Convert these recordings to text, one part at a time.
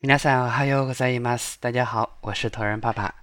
皆さんおはようございます。大家好，我是头人爸爸。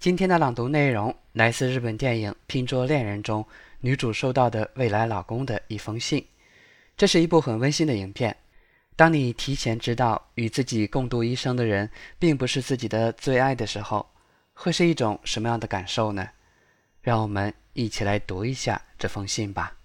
今天的朗读内容来自日本电影《拼桌恋人》中女主收到的未来老公的一封信。这是一部很温馨的影片。当你提前知道与自己共度一生的人并不是自己的最爱的时候，会是一种什么样的感受呢？让我们一起来读一下这封信吧。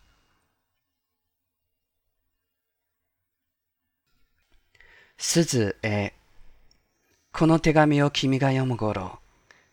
すずへ この手紙を君が読む頃、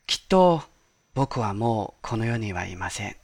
きっと僕はもうこの世にはいません。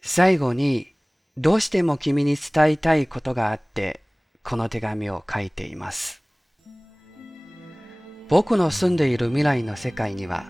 最後にどうしても君に伝えたいことがあって、この手紙を書いています。僕の住んでいる未来の世界には、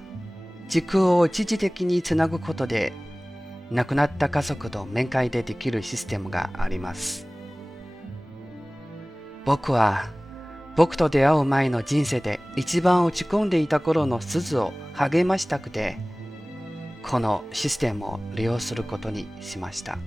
時空を一時的につなぐことで、亡くなった家族と面会でできるシステムがあります。僕は僕と出会う前の人生で一番落ち込んでいた頃の鈴を励ましたくてこのシステムを利用することにしました。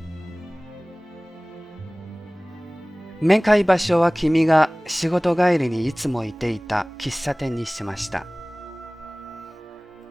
面会場所は君が仕事帰りにいつもいていた喫茶店にしました。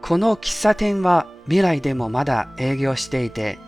この喫茶店は未来でもまだ営業していて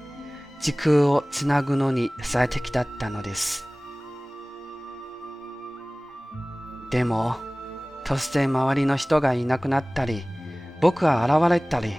時空をつなぐのに最適だったのです。でも、突然周りの人がいなくなったり、僕が現れたり、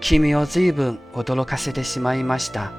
君を随分驚かせてしまいました。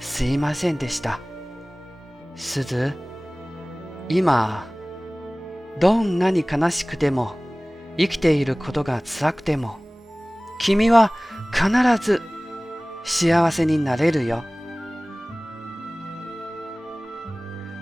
すいませんでした。すず、今、どんなに悲しくても、生きていることが辛くても、君は必ず幸せになれるよ。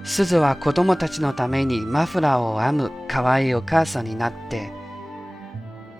すずは子供たちのためにマフラーを編む可愛いお母さんになって、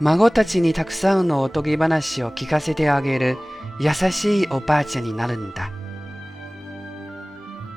孫たちにたくさんのおとぎ話を聞かせてあげる優しいおばあちゃんになるんだ。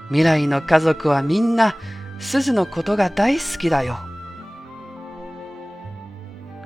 未来の家族はみんなすずのことが大好きだよ。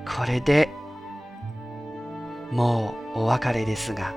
これで、もうお別れですが、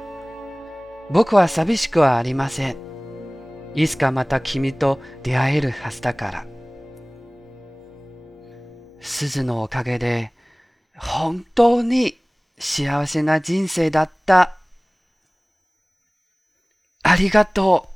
僕は寂しくはありません。いつかまた君と出会えるはずだから。鈴のおかげで本当に幸せな人生だった。ありがとう。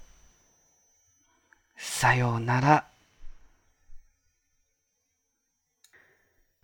さようなら。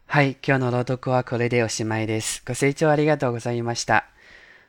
はい、今日の朗読はこれでおしまいです。ご清聴ありがとうございました。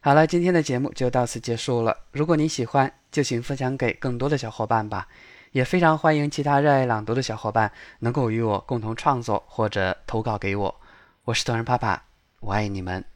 好了，今天的节目就到此结束了。如果你喜欢，就请分享给更多的小伙伴吧。也非常欢迎其他热爱朗读的小伙伴能够与我共同创作或者投稿给我。我是多人爸爸，我爱你们。